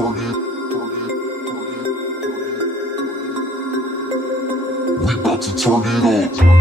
turn it, we about to turn it on.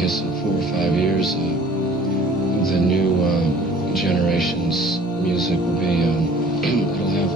Years, uh, the new uh, generation's music will be, um, it'll have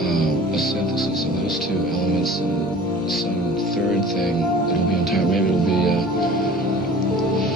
uh, a synthesis of those two elements and some third thing. It'll be entire, maybe it'll be, uh,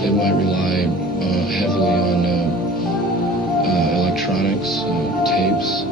it might rely uh, heavily on uh, electronics, tapes.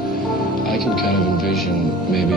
I can kind of envision maybe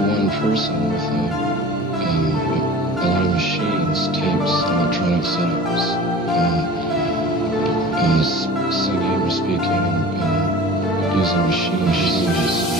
one person with a, tapes, electronic setups, uh, uh, singing or speaking and, and using machines.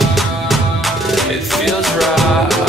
It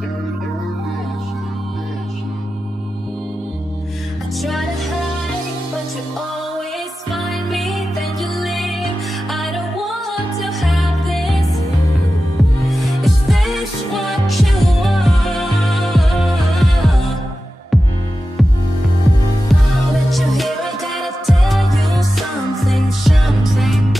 I try to hide, but you always